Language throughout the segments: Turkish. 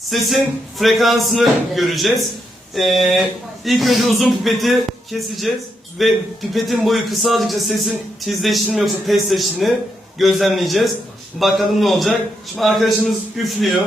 Sesin frekansını göreceğiz. Ee, ilk önce uzun pipeti keseceğiz ve pipetin boyu kısaldıkça sesin tizleştiğini yoksa pesleştiğini gözlemleyeceğiz. Bakalım ne olacak. Şimdi arkadaşımız üflüyor.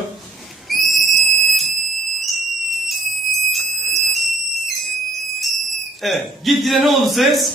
Evet. Gitgide ne oldu ses?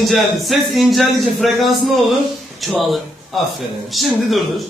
İnceldi. Ses inceldikçe frekansı ne olur? Çoğalır. Aferin. Şimdi durdur.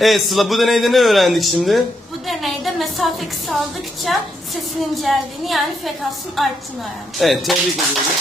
Evet Sıla bu deneyde ne öğrendik şimdi? Bu deneyde mesafe kısaldıkça sesin inceldiğini yani frekansın arttığını öğrendik. Evet tebrik ediyorum.